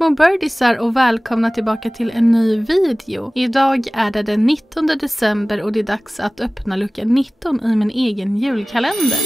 små birdisar och välkomna tillbaka till en ny video. Idag är det den 19 december och det är dags att öppna lucka 19 i min egen julkalender.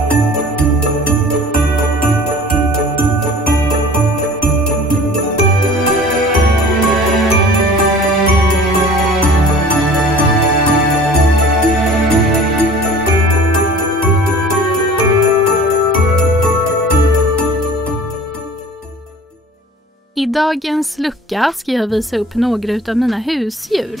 Dagens lucka ska jag visa upp några av mina husdjur.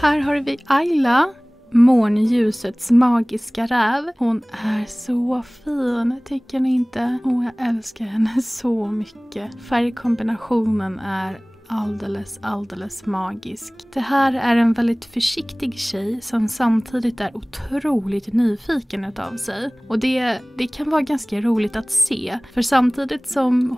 Här har vi Ayla, månljusets magiska räv. Hon är så fin, tycker ni inte? Och jag älskar henne så mycket. Färgkombinationen är alldeles, alldeles magisk. Det här är en väldigt försiktig tjej som samtidigt är otroligt nyfiken utav sig. Och det, det kan vara ganska roligt att se. För samtidigt som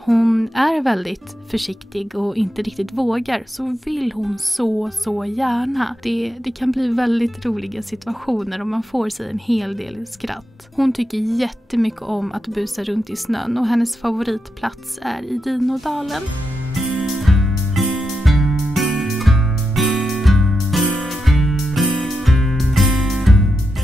hon är väldigt försiktig och inte riktigt vågar så vill hon så, så gärna. Det, det kan bli väldigt roliga situationer och man får sig en hel del skratt. Hon tycker jättemycket om att busa runt i snön och hennes favoritplats är i Dinodalen.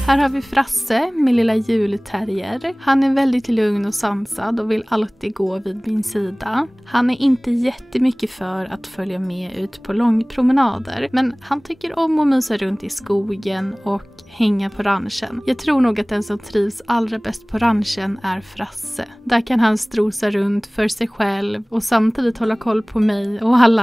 Här har vi Frasse, min lilla julterrier. Han är väldigt lugn och sansad och vill alltid gå vid min sida. Han är inte jättemycket för att följa med ut på långpromenader, men han tycker om att mysa runt i skogen och hänga på ranchen. Jag tror nog att den som trivs allra bäst på ranchen är Frasse. Där kan han strosa runt för sig själv och samtidigt hålla koll på mig och alla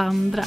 andra.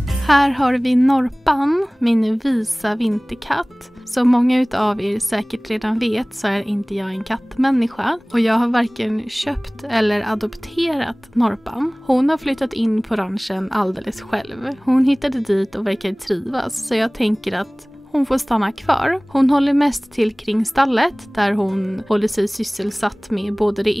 Här har vi Norpan, min visa vinterkatt. Som många utav er säkert redan vet så är inte jag en kattmänniska och jag har varken köpt eller adopterat Norpan. Hon har flyttat in på ranchen alldeles själv. Hon hittade dit och verkar trivas så jag tänker att hon får stanna kvar. Hon håller mest till kring stallet där hon håller sig sysselsatt med både det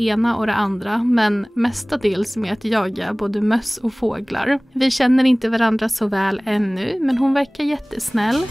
ena och det andra men mestadels med att jaga både möss och fåglar. Vi känner inte varandra så väl ännu men hon verkar jättesnäll.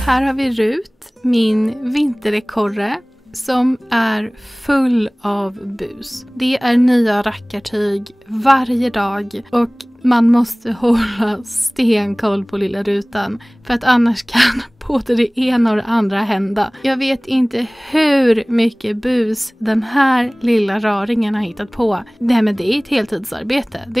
Här har vi Rut, min vinterekorre som är full av bus. Det är nya rackartyg varje dag och man måste hålla stenkoll på lilla rutan för att annars kan både det ena och det andra hända. Jag vet inte hur mycket bus den här lilla raringen har hittat på. Nej men det är ett heltidsarbete. Det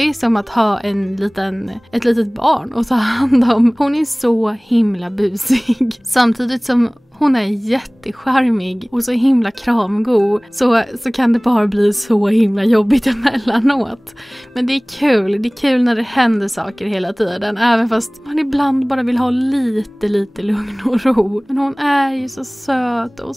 är som att ha en liten, ett litet barn och ta hand om. Hon är så himla busig. Samtidigt som hon är jättecharmig och så himla kramgo så, så kan det bara bli så himla jobbigt emellanåt. Men det är kul, det är kul när det händer saker hela tiden även fast man ibland bara vill ha lite, lite lugn och ro. Men hon är ju så söt och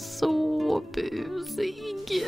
så busig.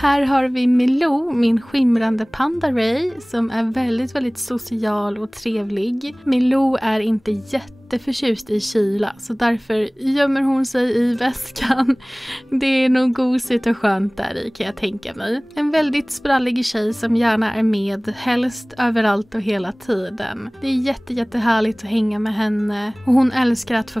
Här har vi Milou, min skimrande panda Ray, som är väldigt, väldigt social och trevlig. Milou är inte jätte jätteförtjust i kyla så därför gömmer hon sig i väskan. Det är nog gosigt och skönt där i kan jag tänka mig. En väldigt sprallig tjej som gärna är med, helst överallt och hela tiden. Det är jätte, jättehärligt att hänga med henne och hon älskar att få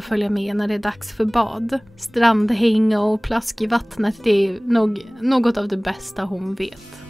följa med när det är dags för bad. Strandhäng och plask i vattnet, det är nog något av det bästa hon vet.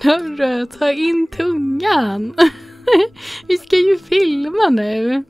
Hörru, ta in tungan. vi ska ju filma nu.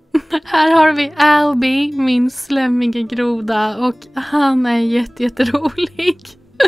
Här har vi Albi, min slemmiga groda och han är jättejätterolig.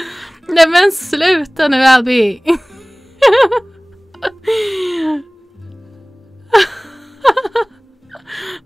Nej men sluta nu Albi.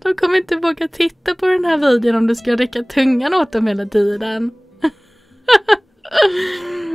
De kommer inte våga titta på den här videon om du ska räcka tungan åt dem hela tiden.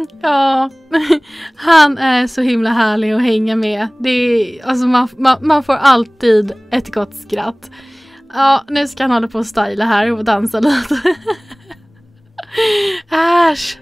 Ja, han är så himla härlig att hänga med. Det är, alltså man, man, man får alltid ett gott skratt. Ja, nu ska han hålla på och styla här och dansa lite. Äsch,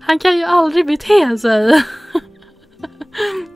han kan ju aldrig bete sig.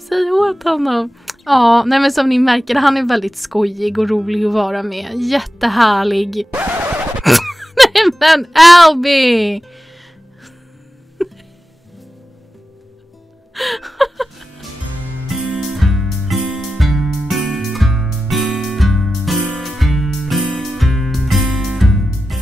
Säg åt honom. Ja, nej men som ni märker, han är väldigt skojig och rolig att vara med. Jättehärlig. nej men Albie!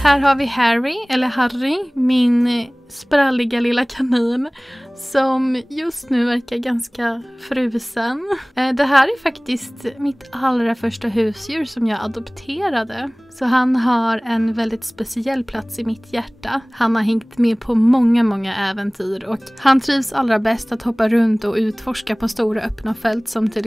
Här har vi Harry, eller Harry, min spralliga lilla kanin som just nu verkar ganska frusen. Eh, det här är faktiskt mitt allra första husdjur som jag adopterade. Så han har en väldigt speciell plats i mitt hjärta. Han har hängt med på många, många äventyr och han trivs allra bäst att hoppa runt och utforska på stora öppna fält som till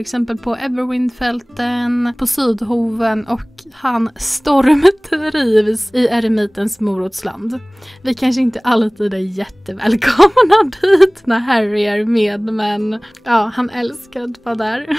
exempel på Everwindfälten, på Sydhoven och han stormtrivs i eremitens morotsland. Vi kanske inte alltid är jättevälkomna dit när Harry är med men ja, han älskar att vara där.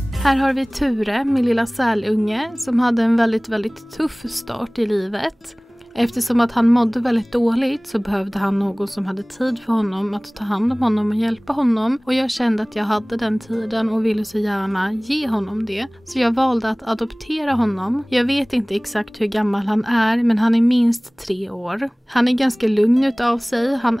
Här har vi Ture, min lilla sälunge, som hade en väldigt, väldigt tuff start i livet. Eftersom att han mådde väldigt dåligt så behövde han någon som hade tid för honom att ta hand om honom och hjälpa honom. Och jag kände att jag hade den tiden och ville så gärna ge honom det. Så jag valde att adoptera honom. Jag vet inte exakt hur gammal han är men han är minst tre år. Han är ganska lugn utav sig. Han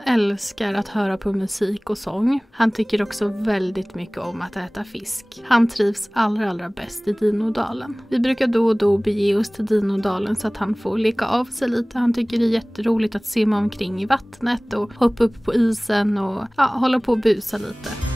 älskar att höra på musik och sång. Han tycker också väldigt mycket om att äta fisk. Han trivs allra allra bäst i Dinodalen. Vi brukar då och då bege oss till Dinodalen så att han får leka av sig lite lite. Han tycker det är jätteroligt att simma omkring i vattnet och hoppa upp på isen och ja, hålla på och busa lite.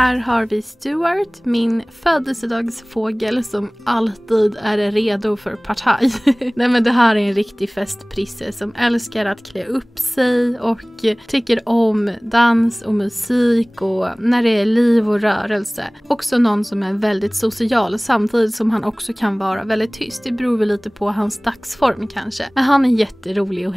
Här har vi Stuart, min födelsedagsfågel som alltid är redo för partaj. Nej men det här är en riktig festprisse som älskar att klä upp sig och tycker om dans och musik och när det är liv och rörelse. Också någon som är väldigt social samtidigt som han också kan vara väldigt tyst. Det beror väl lite på hans dagsform kanske. Men han är jätterolig att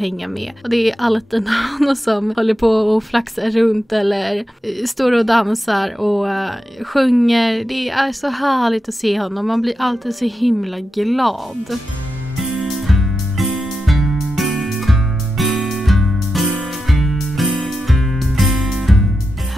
hänga med och det är alltid någon som håller på och flaxar runt eller eh, står och dansar och och sjunger. Det är så härligt att se honom. Man blir alltid så himla glad.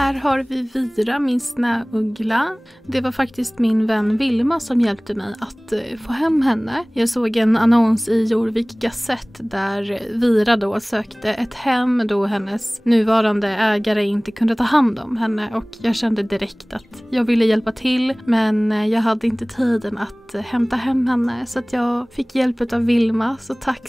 Här har vi Vira, min snöuggla. Det var faktiskt min vän Vilma som hjälpte mig att eh, få hem henne. Jag såg en annons i Jorvik Gazette där Vira då sökte ett hem då hennes nuvarande ägare inte kunde ta hand om henne och jag kände direkt att jag ville hjälpa till men eh, jag hade inte tiden att eh, hämta hem henne så att jag fick hjälp av Vilma. Så tack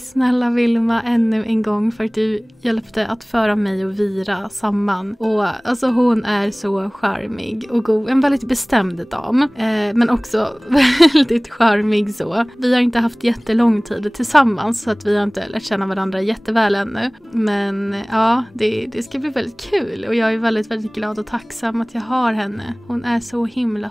snälla Vilma ännu en gång för att du hjälpte att föra mig och Vira samman. Och alltså hon är så charmig och god. En väldigt bestämd dam. Eh, men också väldigt charmig så. Vi har inte haft jättelång tid tillsammans så att vi har inte lärt känna varandra jätteväl ännu. Men ja, det, det ska bli väldigt kul och jag är väldigt, väldigt glad och tacksam att jag har henne. Hon är så himla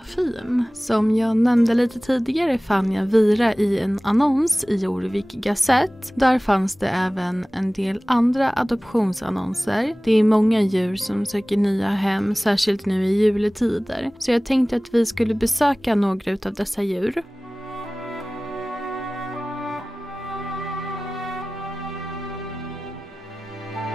fin. Som jag nämnde lite tidigare fann jag Vira i en annons i Jorvik Gazette. Där fanns det även en del andra adoptionsannonser. Det är många djur som söker nya hem, särskilt nu i juletider. Så jag tänkte att vi skulle besöka några av dessa djur.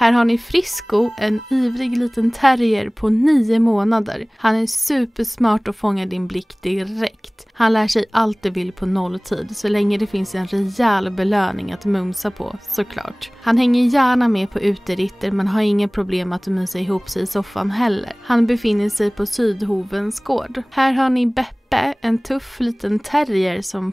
Här har ni Frisco, en ivrig liten terrier på nio månader. Han är supersmart och fångar din blick direkt. Han lär sig allt du vill på nolltid så länge det finns en rejäl belöning att mumsa på, såklart. Han hänger gärna med på uteritter men har inga problem att mysa ihop sig i soffan heller. Han befinner sig på Sydhovens gård. Här har ni Beppe Beppe, en tuff liten terrier som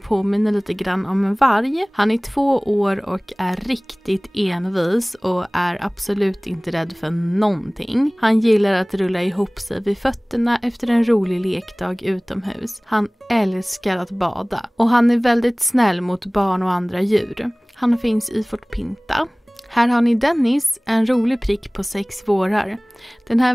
påminner lite grann om en varg. Han är två år och är riktigt envis och är absolut inte rädd för någonting. Han gillar att rulla ihop sig vid fötterna efter en rolig lekdag utomhus. Han älskar att bada och han är väldigt snäll mot barn och andra djur. Han finns i Fort Pinta. Här har ni Dennis, en rolig prick på sex vårar. Den här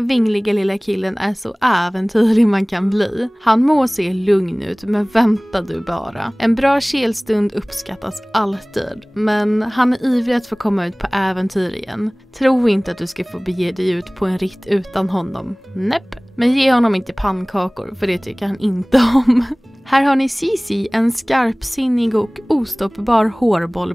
vingliga lilla killen är så äventyrlig man kan bli. Han må se lugn ut, men vänta du bara. En bra kelstund uppskattas alltid, men han är ivrig att få komma ut på äventyr igen. Tro inte att du ska få bege dig ut på en ritt utan honom. Näpp. Men ge honom inte pannkakor, för det tycker han inte om. Här har ni Cici, en skarpsinnig och ostoppbar hårboll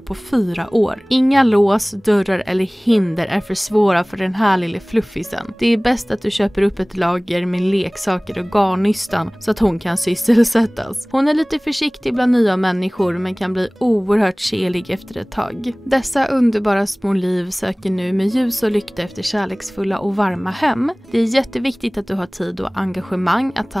på fyra år. Inga lås, dörrar eller hinder är för svåra för den här lille fluffisen. Det är bäst att du köper upp ett lager med leksaker och garnnystan så att hon kan sysselsättas. Hon är lite försiktig bland nya människor men kan bli oerhört kelig efter ett tag. Dessa underbara små liv söker nu med ljus och lykta efter kärleksfulla och varma hem. Det är jätteviktigt att du har tid och engagemang att ta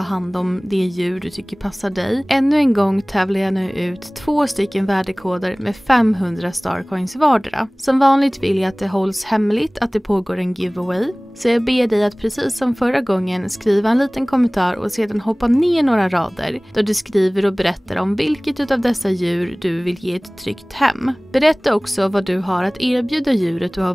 hand om det djur du tycker passar dig dig. Ännu en gång tävlar jag nu ut två stycken värdekoder med 500 starcoins vardera. Som vanligt vill jag att det hålls hemligt att det pågår en giveaway. Så jag ber dig att precis som förra gången skriva en liten kommentar och sedan hoppa ner några rader där du skriver och berättar om vilket utav dessa djur du vill ge ett tryggt hem. Berätta också vad du har att erbjuda djuret du har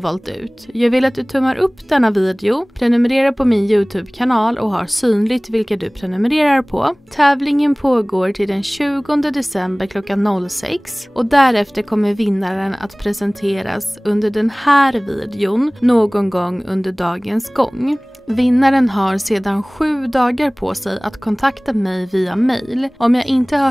valt ut. Jag vill att du tummar upp denna video, prenumererar på min Youtube-kanal och har synligt vilka du prenumererar på. Tävlingen pågår till den 20 december klockan 06 och därefter kommer vinnaren att presenteras under den här videon någon gång under dagen tävlingens gång. Vinnaren har sedan sju dagar på sig att kontakta mig via mail. Om jag inte har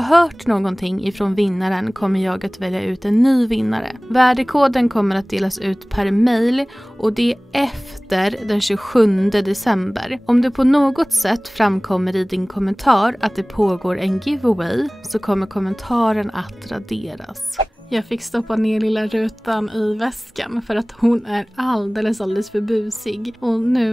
hört någonting ifrån vinnaren kommer jag att välja ut en ny vinnare. Värdekoden kommer att delas ut per mail och det är efter den 27 december. Om det på något sätt framkommer i din kommentar att det pågår en giveaway så kommer kommentaren att raderas. Jag fick stoppa ner lilla rutan i väskan för att hon är alldeles, alldeles för busig. Och nu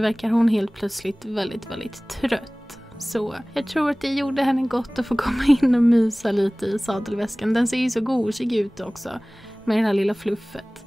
verkar hon helt plötsligt väldigt, väldigt trött. Så jag tror att det gjorde henne gott att få komma in och mysa lite i sadelväskan. Den ser ju så gosig ut också. Med det här lilla fluffet.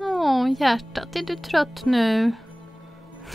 Åh, hjärtat, är du trött nu?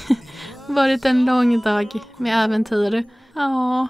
Varit en lång dag med äventyr. Ja.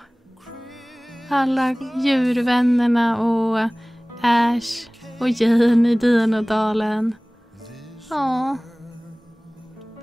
Alla djurvännerna och Ash och Jane i Dinodalen. Ja.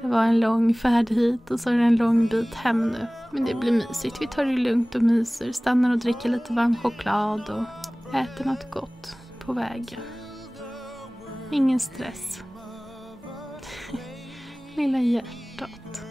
Det var en lång färd hit och så är det en lång bit hem nu. Men det blir mysigt. Vi tar det lugnt och myser. Stannar och dricker lite varm choklad och äter något gott på vägen. Ingen stress. Lilla hjärtat.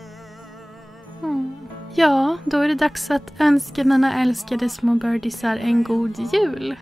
Mm. Ja, då är det dags att önska mina älskade små birdisar en god jul.